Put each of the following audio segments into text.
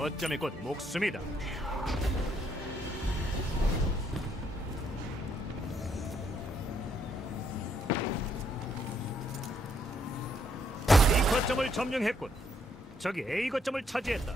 거점이 곧 목숨이다. B 거점을 점령했군. 저기 A 거점을 차지했다.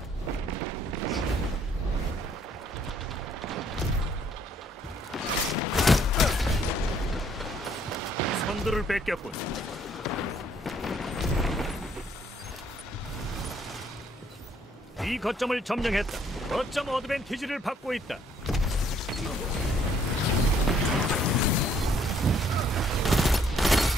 선두를 뺏겼군. 이 거점을 점령했다. 거점 어드밴티지를 받고 있다.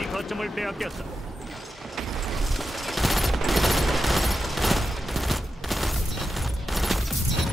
이 거점을 빼앗겼다.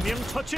명 처치.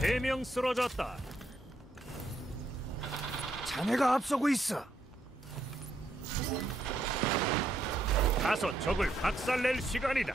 세 명 쓰러졌다. 자네가 앞서고 있어. 가서 적을 박살낼 시간이다.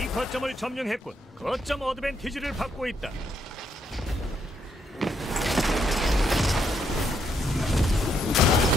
이 거점을 점령했군. 거점 어드밴티지를 받고 있다.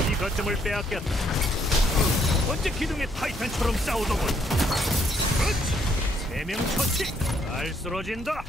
이 거점을 빼앗겼다. 언제 기둥의 타이탄처럼 싸우더군. 그렇지. 세명 처치. 잘 쓰러진다.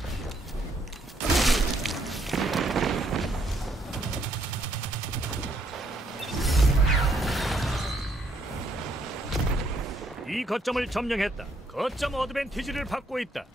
이 거점을 점령했다. 거점 어드밴티지를 받고 있다.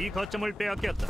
C 거점을 빼앗겼다.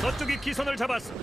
저쪽이 기선을 잡았어.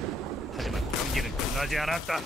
하지만 경기는 끝나지 않았다.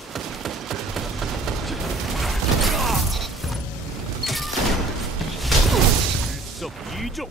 일석이조.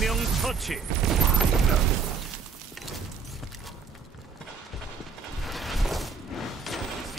네명 처치.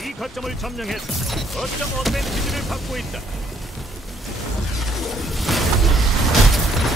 이 거점을 점령했다. 거점 어드밴티지를 받고 있다.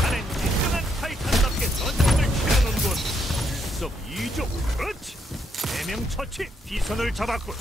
나는 진정한 타이탄답게 전쟁을 치르는군. 일석 이조. 그렇지. 네명 처치. 비선을 잡았군.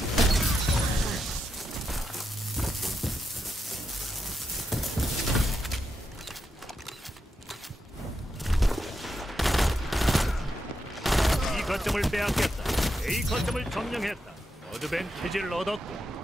이 거점을 빼앗겼다. A 거점을 점령했다. 어드밴티지를 얻었고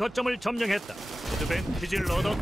거점을 점령했다. 어드밴티지를 얻었고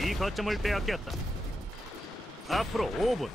이 거점을 빼앗겼다. 앞으로 5분.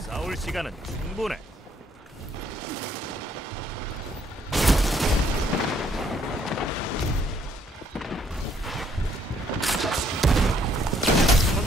싸울 시간은 충분해.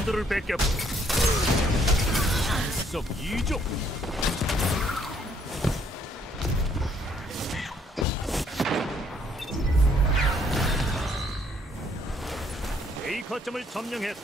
선두를 뺏겼고 속 2조 A 거점을 점령했다.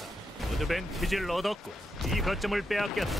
어드밴티지를 얻었고 B 거점을 빼앗겼다.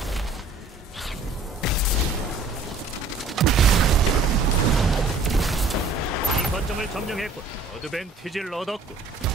이 거점을 점령했고 어드밴티지를 얻었고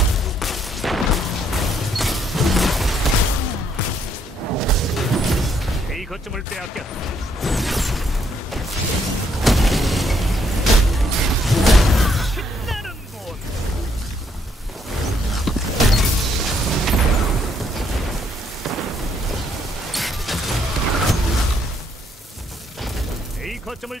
거점을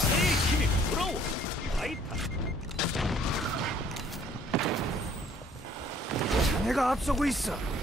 자네의 힘이 부러워. 아이타. 자네가 앞서고 있어.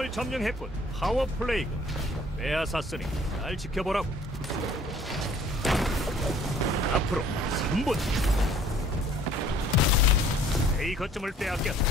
거점을 점령했군. 파워 플레이가 빼앗았으니 잘 지켜보라고. 앞으로 3분. A 거점을 빼앗겼다.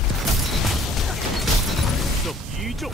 속 2조.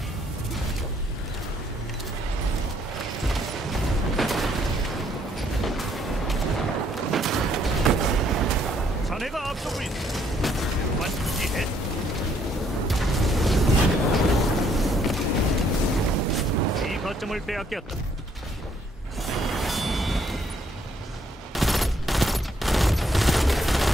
이 거점을 빼앗겼다.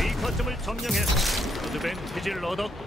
이 거점을 점령해서 어드밴티지를 얻었고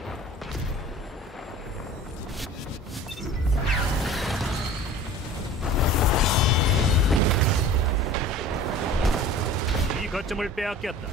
이 거점을 빼앗겼다.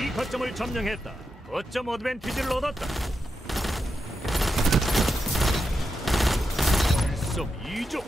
이 거점을 점령했다. 거점 어드밴티지를 얻었다. 속 2조.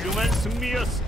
훌륭한 승리였어.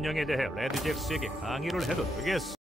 점령에 대해 레드잭스에게 강의를 해도 되겠어.